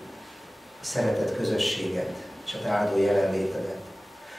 a szeretet közösséget és a te áldó jelenlétedet.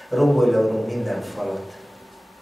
Rombolj le, Urunk, minden falat.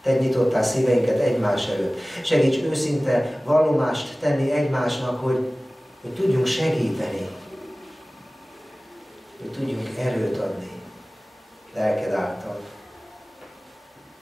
Te nyitottál szíveinket egymás előtt. Segíts őszinte vallomást tenni egymásnak, hogy, hogy tudjunk segíteni, hogy tudjunk erőt adni lelked által.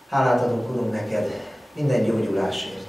Hálát adunk, Urunk, neked minden gyógyulásért.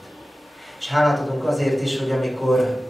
És hálát adunk azért is, hogy amikor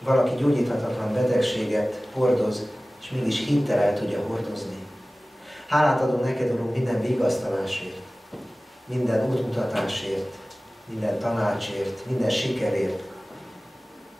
valaki gyógyíthatatlan betegséget hordoz, és mégis hittel el tudja hordozni. Hálát adunk neked, Urunk, minden vigasztalásért, minden útmutatásért, minden tanácsért, minden sikerért.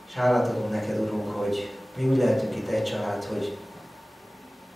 És hálát adunk neked, Urunk, hogy mi úgy lehetünk itt egy család, hogy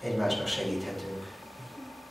egymásnak segíthetünk.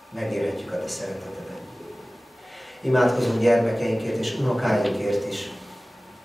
Megérhetjük a te szeretetedet. Imádkozunk gyermekeinkért és unokáinkért is,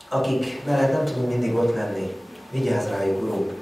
akik mellett nem tudunk mindig ott lenni, Vigyázz rájuk, Urunk.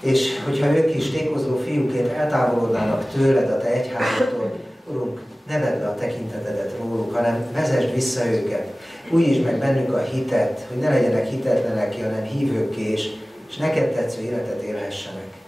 És hogyha ők is tékozó fiúként eltávolodnának tőled, a te egyházatól, Urunk, ne vedd le a tekintetedet róluk, hanem vezesd vissza őket. Újítsd meg bennük a hitet, hogy ne legyenek hitetlenek, hanem hívők és, és neked tetsző életet élhessenek.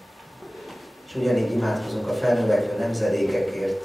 És ugyanígy imádkozunk a felnövekvő nemzedékekért,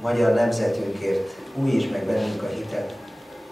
magyar nemzetünkért, újítsd meg bennünk a hitet,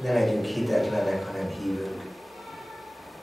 ne legyünk hitetlenek, hanem hívők.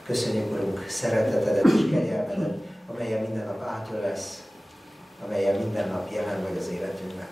Köszönjük, Urunk, szeretetedet és kegyelmedet, amelyen minden nap átölesz, amelyen minden nap jelen vagy az életünkben.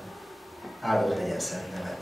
Áldott legyen szent neved.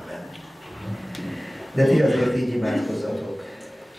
Amen. De ti azért így imádkozzatok.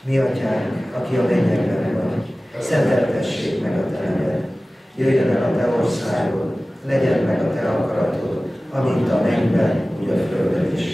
Mi atyánk, aki a mennyekben vagy, szenteltessék meg a te neved. Jöjjön el a te országod, legyen meg a te akaratod, amint a mennyben, úgy a földön is.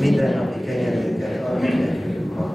Minden napi kenyerünket add nekünk ma,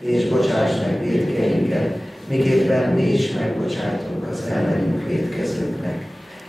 és bocsáss meg védkeinket, miképpen mi is megbocsátunk az ellenünk védkezőknek.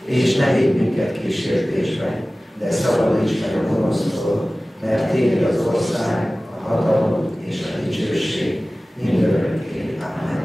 És ne védj minket kísértésbe, de szabadíts meg a gonosztól, mert Téged az ország, a hatalom és a dicsőség mindörökké. Amen.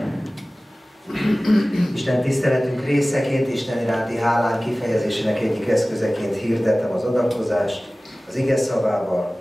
Isten tiszteletünk részeként, Isten iránti hálán kifejezésének egyik eszközeként hirdetem az adakozást, az ige szavával.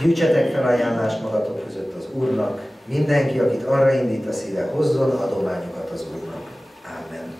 Gyűjtsetek felajánlást magatok között az Úrnak, mindenki, akit arra indít a szíve, hozzon adományokat az Úrnak. Amen.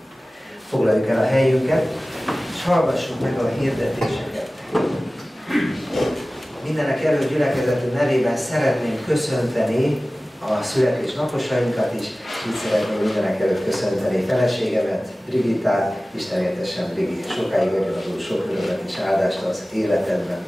Foglaljuk el a helyünket, és hallgassuk meg a hirdetéseket. Mindenek előtt gyülekezetünk nevében szeretném köszönteni a születésnaposainkat is, így szeretném mindenek előtt köszönteni feleségemet, Brigitát, Isten értesen Brigit, sokáig adjon sok örömet és áldást az életedben.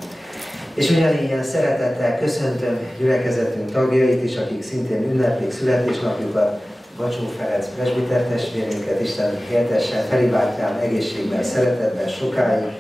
És ugyanilyen szeretettel köszöntöm gyülekezetünk tagjait is, akik szintén ünneplik születésnapjukat, Bacsó Ferenc presbiter testvérünket, Isten értessen, Feri bátyám egészségben, szeretetben sokáig,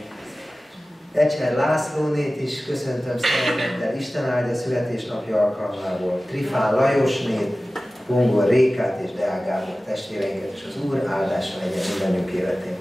Ecser Lászlónét is köszöntöm szeretettel, Isten áldja születésnapja alkalmából, Trifán Lajosnét, Gongor Rékát és Deák testvéreinket, és az Úr áldása legyen mindenünk életén.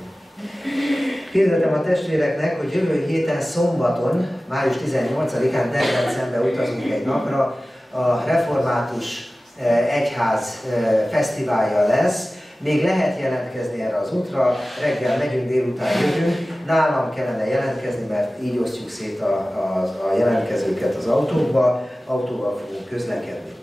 Hirdetem a testvéreknek, hogy jövő héten szombaton, május 18-án Debrecenbe utazunk egy napra, a Református eh, Egyház eh, fesztiválja lesz, még lehet jelentkezni erre az útra, reggel megyünk, délután jövünk, nálam kellene jelentkezni, mert így osztjuk szét a, a, a jelentkezőket az autókba, autóval fogunk közlekedni.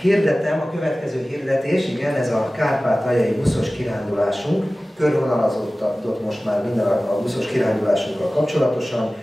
Hirdetem a következő hirdetés, igen, ez a Kárpát-Tajai buszos kirándulásunk, körvonalazódott most már minden a buszos kirándulásunkkal kapcsolatosan.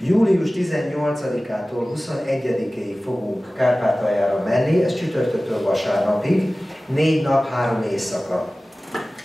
Július 18-ától 21-ig fogunk Kárpátaljára menni, ez csütörtöktől vasárnapig, négy nap, három éjszaka.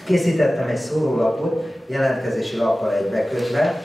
Készítettem egy szórólapot, jelentkezési lappal egy bekötve,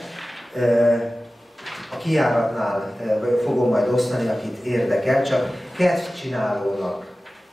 a kiáratnál fogom majd osztani, akit érdekel, csak kedvcsinálónak,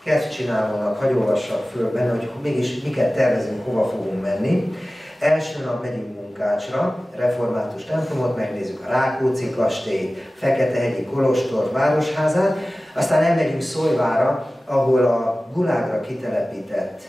kedvcsinálónak hagy olvassak föl benne, hogy mégis miket tervezünk, hova fogunk menni. Első nap megyünk Munkácsra, református templomot, megnézzük a Rákóczi kastélyt, Fekete-hegyi Kolostor városházát, aztán elmegyünk Szojvára, ahol a Gulágra kitelepített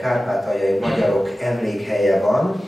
kárpátaljai magyarok emlékhelye van,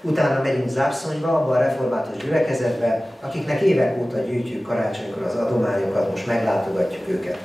Utána megyünk Zápszonyba, abba a református gyülekezetbe, akiknek évek óta gyűjtjük karácsonykor az adományokat, most meglátogatjuk őket.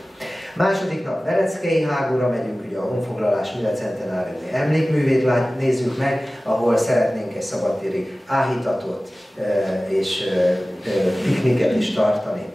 Második nap Vereckei hágóra megyünk, ugye a honfoglalás centenáriumi emlékművét lát, nézzük meg, ahol szeretnénk egy szabadtéri áhítatot és pikniket is tartani.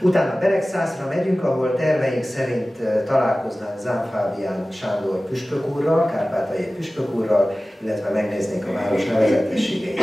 Utána Beregszászra megyünk, ahol terveink szerint találkoznánk Zán Sándor püspök úrral, Kárpátai püspök úrral, illetve megnéznénk a város nevezetességeit.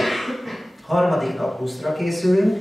Harmadik nap Husztra készülünk,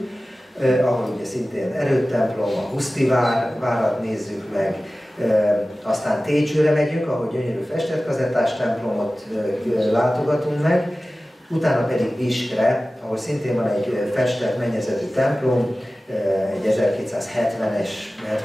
eh, ahol ugye szintén erőtemplom, a Huszti vár, várat nézzük meg, eh, aztán Técsőre megyünk, ahol gyönyörű festett kazettás templomot eh, látogatunk meg, utána pedig Viskre, ahol szintén van egy festett mennyezetű templom, egy 1270-es,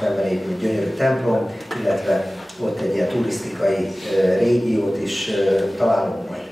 70-ben épült gyönyörű templom, illetve ott egy ilyen turisztikai régiót is találunk majd.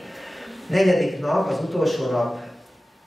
Negyedik nap, az utolsó nap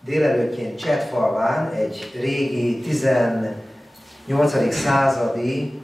délelőttjén Csetfalván egy régi 18. századi,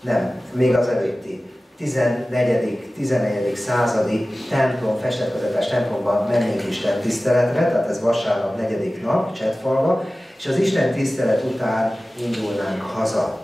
nem, még az előtti 14. 11. századi templom, festetkazetes templomban mennénk Isten tiszteletre, tehát ez vasárnap negyedik nap, Csetfalva, és az Isten tisztelet után indulnánk haza.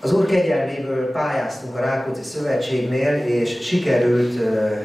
Az Úr kegyelméből pályáztunk a Rákóczi Szövetségnél, és sikerült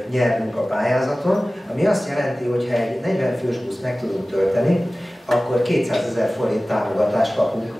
nyernünk a pályázaton, ami azt jelenti, hogy ha egy 40 fős buszt meg tudunk tölteni, akkor 200 ezer forint támogatást kapunk.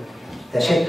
Tessék?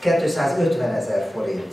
250 ezer forint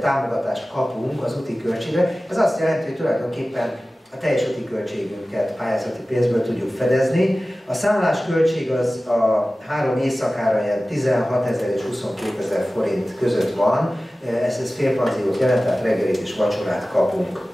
támogatást kapunk az úti költségre. Ez azt jelenti, hogy tulajdonképpen a teljes úti költségünket pályázati pénzből tudjuk fedezni. A szállás költség az a három éjszakára ilyen 16 ezer és 22 ezer forint között van. Ez, ez félpanziót jelent, tehát reggelit és vacsorát kapunk.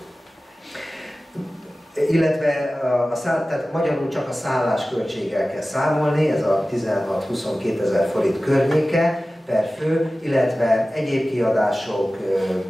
Illetve a, a tehát magyarul csak a szállás költséggel kell számolni, ez a 16-22 ezer forint környéke per fő, illetve egyéb kiadások,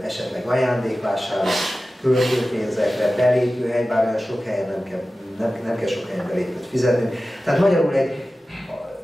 esetleg ajándékvásárlás, költőpénzekre, belépőhely, bár olyan sok helyen nem kell, nem, nem kell sok helyen belépőt fizetni. Tehát magyarul egy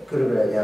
körülbelül egy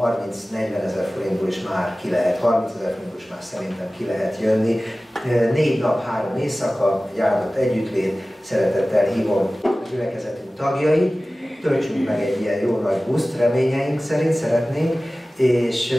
30-40 ezer forintból is már ki lehet, 30 ezer forintból is már szerintem ki lehet jönni. Négy nap, három éjszaka, egy áldott együttlét, szeretettel hívom a gyülekezetünk tagjai, töltsünk meg egy ilyen jó nagy buszt, reményeink szerint szeretnénk, és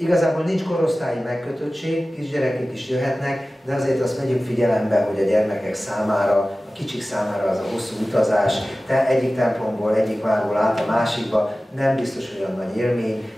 Igazából nincs korosztályi megkötöttség, kisgyerekek is jöhetnek, de azért azt megyünk figyelembe, hogy a gyermekek számára, a kicsik számára az a hosszú utazás, te egyik templomból, egyik várból át a másikba, nem biztos olyan nagy élmény,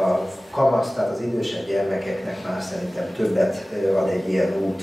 a kamasz, tehát az idősebb gyermekeknek már szerintem többet ad egy ilyen út.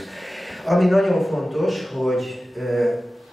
Ami nagyon fontos, hogy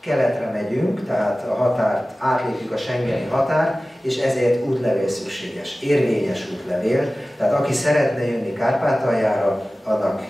keletre megyünk, tehát a határt, átlépjük a Schengeni határt, és ezért útlevél szükséges, érvényes útlevél. Tehát aki szeretne jönni Kárpátaljára, annak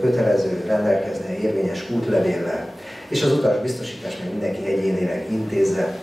kötelező rendelkezni érvényes útlevéllel. És az utas biztosítás meg mindenki egyénileg intézze.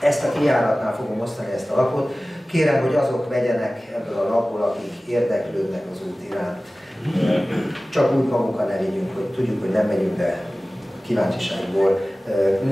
Ezt a kijáratnál fogom osztani ezt a lapot. Kérem, hogy azok vegyenek ebből a lapból, akik érdeklődnek az út iránt. Csak úgy magunkkal ne vigyünk, hogy tudjuk, hogy nem megyünk, de kíváncsiságból.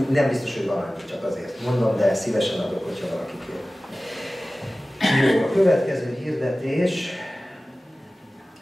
Nem biztos, hogy valami, csak azért mondom, de szívesen adok, hogyha valaki kér. Jó, a következő hirdetés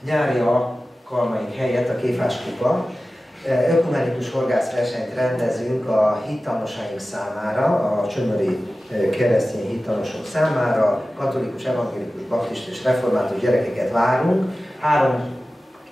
nyári alkalmaink helyett a Kéfás Kupa. Ökumenikus horgászversenyt rendezünk a hittanosaink számára, a csömöri keresztény hittanosok számára, katolikus, evangélikus, baptista és református gyerekeket várunk. Három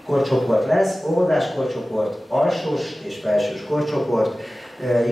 korcsoport lesz, óvodás korcsoport, alsós és felsős korcsoport,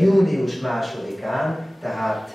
június másodikán, tehát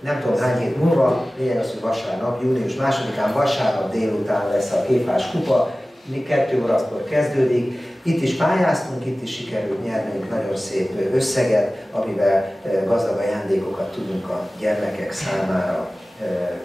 nem tudom hány hét múlva, lényeg az, hogy vasárnap, június másodikán, vasárnap délután lesz a képás kupa, mi kettő órakor kezdődik. Itt is pályáztunk, itt is sikerült nyernünk nagyon szép összeget, amivel gazdag ajándékokat tudunk a gyermekek számára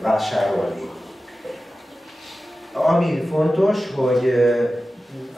vásárolni. Ami fontos, hogy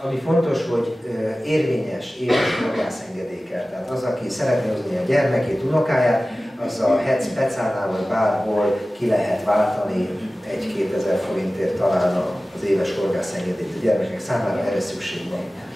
ami fontos, hogy érvényes, éves magászengedély kell. Tehát az, aki szeretné hozni a gyermekét, unokáját, az a HEC Pecánál vagy bárhol ki lehet váltani egy-két ezer forintért talán az éves horgászengedélyt a gyermekek számára, erre szükség van.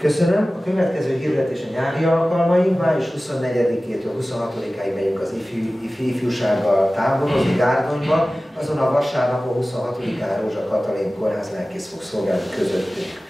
Köszönöm. A következő hirdetés a nyári alkalmaink. Május 24-től 26-áig megyünk az ifjú, ifjú, ifjúsággal táborozni Gárdonyba. Azon a vasárnapon 26-án Rózsa Katalin kórház lelkész fog szolgálni közöttünk.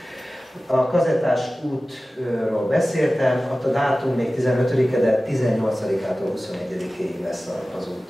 A kazettás útról beszéltem, ott a dátum még 15-e, de 18-ától 21-ig lesz az út.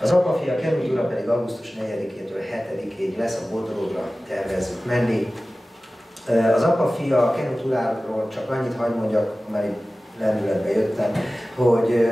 Az apafia kerültúra pedig augusztus 4-től 7-ig lesz, a Bodrógra tervezzük menni. Az apa-fia Kenutulárról csak annyit hagy mondjak, mert itt lendületbe jöttem, hogy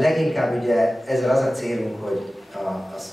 leginkább ugye ezzel az a célunk, hogy a, az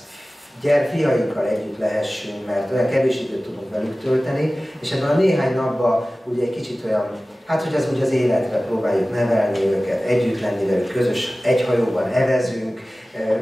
gyere fiaikkal együtt lehessünk, mert olyan kevés időt tudunk velük tölteni, és ebben a néhány napban ugye egy kicsit olyan, hát hogy az úgy az életre próbáljuk nevelni őket, együtt lenni velük, közös egy hajóban evezünk,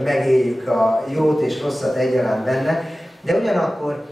megéljük a jót és rosszat egyaránt benne, de ugyanakkor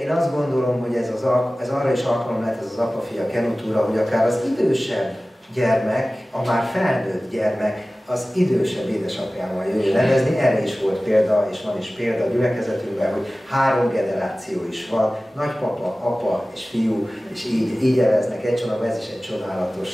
én azt gondolom, hogy ez, az, ez arra is alkalom lehet ez az apa-fia kenutúra, hogy akár az idősebb gyermek, a már felnőtt gyermek az idősebb édesapjával jöjjön nevezni. Erre is volt példa, és van is példa a gyülekezetünkben, hogy három generáció is van, nagypapa, apa és fiú, és így, így eveznek egy csomag, ez is egy csodálatos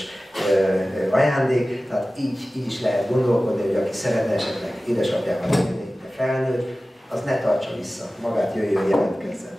ö, ajándék. Tehát így, így is lehet gondolkodni, hogy aki szeretne esetleg édesapjával jönni, de felnőtt, az ne tartsa vissza, magát jöjjön, jelentkezzen.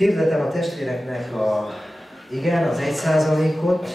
Hirdetem a testvéreknek a, igen, az 1%-ot,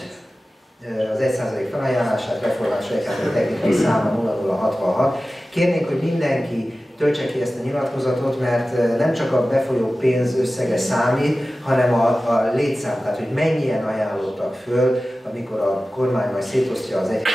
az 1% felajánlását, református egyházi technikai száma 0066. Kérnék, hogy mindenki töltse ki ezt a nyilatkozatot, mert nem csak a befolyó pénz összege számít, hanem a, a létszám, tehát hogy mennyien ajánlottak föl, amikor a kormány majd szétosztja az egy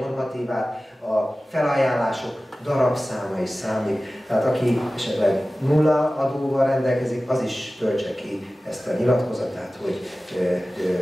normatívát, a felajánlások darabszáma is számít. Tehát aki esetleg nulla adóval rendelkezik, az is töltse ki ezt a nyilatkozatát, hogy ö, ö,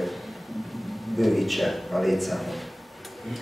bővítse a létszámot.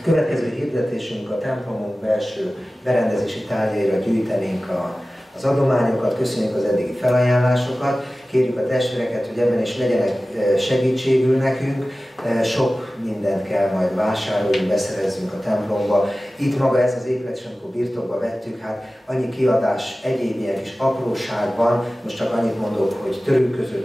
Következő hirdetésünk a templomunk belső berendezési tárgyaira gyűjtenénk a, az adományokat, köszönjük az eddigi felajánlásokat, kérjük a testvéreket, hogy ebben is legyenek e, segítségül nekünk, e, sok mindent kell majd vásároljunk, beszerezzünk a templomba. Itt maga ez az épület, és amikor birtokba vettük, hát annyi kiadás, egyéb ilyen kis apróság van, most csak annyit mondok, hogy törőköző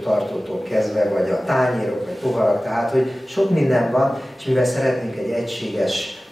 tartótól kezdve, vagy a tányérok, vagy poharak, tehát hogy sok minden van, és mivel szeretnénk egy egységes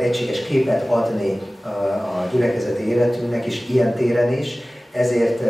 egységes képet adni a gyülekezeti életünknek is, ilyen téren is, ezért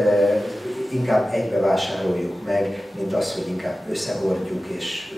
inkább egybe vásároljuk meg, mint az, hogy inkább összehordjuk, és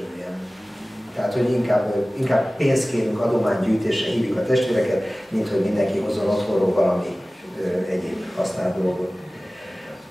tehát, hogy inkább, inkább pénzt kérünk adománygyűjtésre, hívjuk a testvéreket, mint hogy mindenki hozzon otthonról valami egyéb használt dolgot.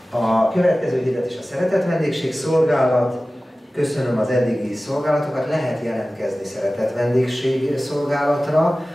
A következő hirdetés a szeretett vendégség szolgálat. Köszönöm az eddigi szolgálatokat. Lehet jelentkezni szeretett vendégség szolgálatra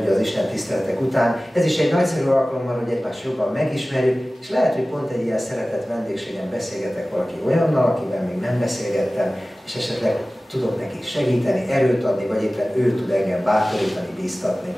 ugye az Isten tiszteletek után. Ez is egy nagyszerű alkalom van, hogy egymást jobban megismerjük, és lehet, hogy pont egy ilyen szeretett vendégségen beszélgetek valaki olyannal, akivel még nem beszélgettem, és esetleg tudok neki segíteni, erőt adni, vagy éppen ő tud engem bátorítani, bíztatni.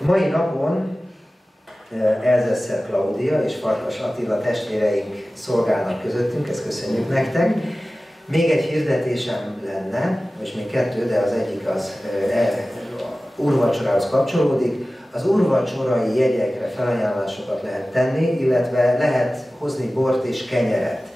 A mai napon Elzeszer Klaudia és Farkas Attila testvéreink szolgálnak közöttünk, ezt köszönjük nektek. Még egy hirdetésem lenne, és még kettő, de az egyik az e, úrvacsorához kapcsolódik. Az úrvacsorai jegyekre felajánlásokat lehet tenni, illetve lehet hozni bort és kenyeret.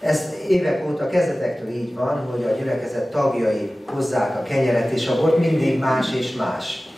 Ez évek óta kezdetektől így van, hogy a gyülekezet tagjai hozzák a kenyeret és a bort, mindig más és más.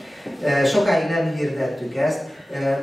Sokáig nem hirdettük ezt,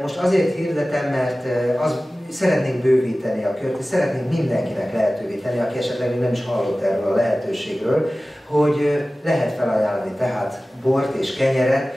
most azért hirdetem, mert az, szeretnénk bővíteni a kört, és szeretnénk mindenkinek lehetővé tenni, aki esetleg még nem is hallott erről a lehetőségről, hogy lehet felajánlani tehát bort és kenyeret,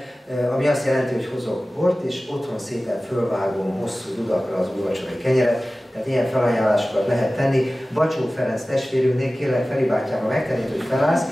ami azt jelenti, hogy hozok bort, és otthon szépen fölvágom hosszú dudakra az úrvacsorai kenyeret, tehát ilyen felajánlásokat lehet tenni. Bacsó Ferenc testvérünknél kérlek Feri bátyámra megtenni, hogy felállsz.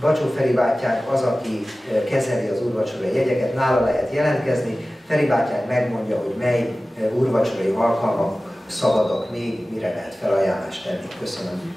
Bacsó Feri bátyánk az, aki kezeli az úrvacsorai jegyeket, nála lehet jelentkezni. Feri bátyánk megmondja, hogy mely úrvacsorai alkalmak szabadok még, mire lehet felajánlást tenni. Köszönöm.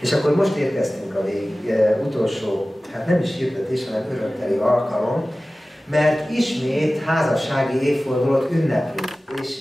És akkor most érkeztünk a vég, utolsó, hát nem is hirdetés, hanem örömteli alkalom, mert ismét házassági évfordulót ünneplünk. És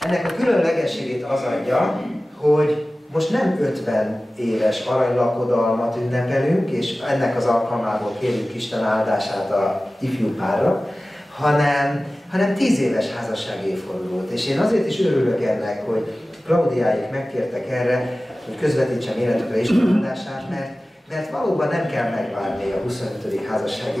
ennek a különlegességét az adja, hogy most nem 50 éves aranylakodalmat ünnepelünk, és ennek az alkalmából kérjük Isten áldását a ifjú párra, hanem, hanem 10 éves házassági évfordulót. És én azért is örülök ennek, hogy Klaudiáik megkértek erre, hogy közvetítsem életükre áldását, mert mert valóban nem kell megvárni a 25. házassági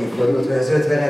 évfordulót, vagy az 50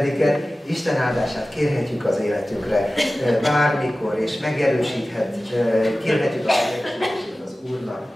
Isten áldását kérhetjük az életünkre bármikor, és megerősíthet, kérhetjük az erősítését az Úrnak.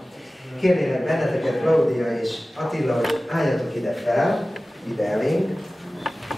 Kérnélek benneteket, Claudia és Attila, hogy álljatok ide fel, ide elénk,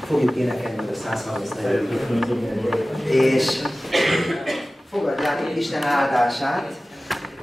fogjuk énekelni a 134 és fogadjátok Isten áldását,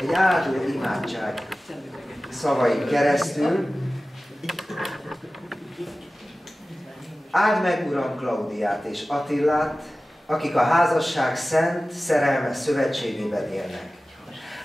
egy áldó imádság szavai keresztül, Áld meg, Uram, Klaudiát és Attillát, akik a házasság szent, szerelmes szövetségében élnek.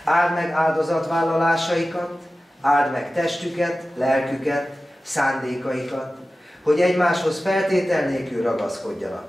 Áld meg áldozatvállalásaikat, áld meg testüket, lelküket, szándékaikat, hogy egymáshoz feltétel nélkül ragaszkodjanak.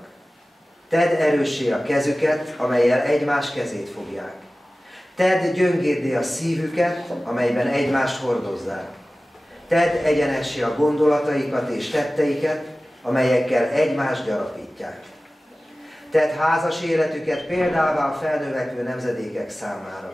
Tedd erőssé a kezüket, amelyel egymás kezét fogják. Tedd gyöngéddé a szívüket, amelyben egymást hordozzák. Tedd egyenessé a gondolataikat és tetteiket, amelyekkel egymást gyarapítják. Tedd házas életüket példává a felnövekvő nemzedékek számára.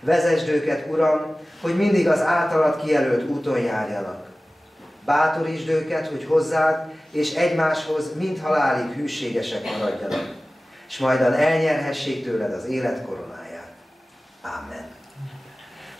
Vezesd őket, Uram, hogy mindig az általad kijelölt úton járjanak. Bátorítsd őket, hogy hozzád és egymáshoz mind halálig hűségesek maradjanak, és majdan elnyerhessék tőled az élet koronáját. Amen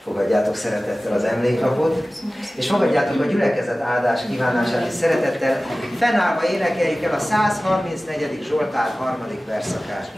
fogadjátok szeretettel az emléklapot, és fogadjátok a gyülekezet áldás kívánását is szeretettel. Fennállva énekeljük el a 134. Zsoltár harmadik verszakát.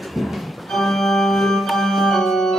Isten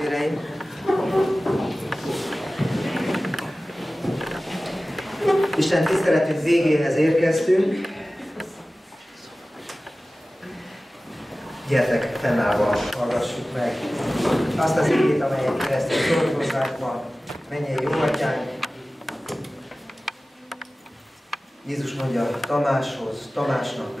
Jézus mondja Tamáshoz, Tamásnak,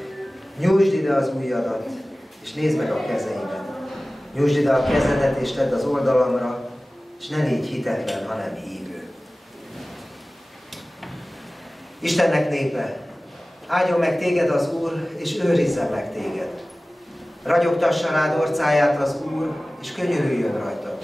nyújtsd ide az ujjadat, és nézd meg a kezeimet. Nyújtsd ide a kezedet, és tedd az oldalamra, és ne légy hitetlen, hanem hívő. Istennek népe, áldjon meg téged az Úr, és őrizzen meg téged. Ragyogtassa rád orcáját az Úr, és könyörüljön rajta.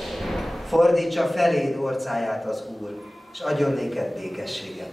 Fordítsa feléd orcáját az Úr, és adjon néked békességet.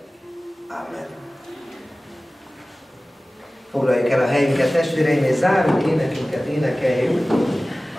Amen. Foglaljuk el a helyünket, testvéreim, és záró énekünket énekeljük.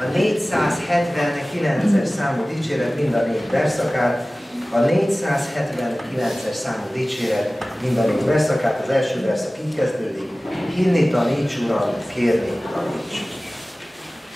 A 479-es számú dicséret mind a négy verszakát, a 479-es számú dicséret mind a négy verszakát, az első verszak így kezdődik. Hinni taníts, Uram, kérni taníts.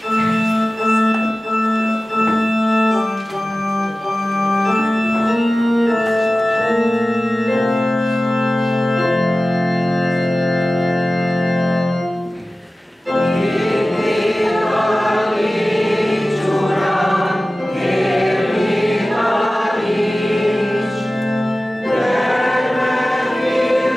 thank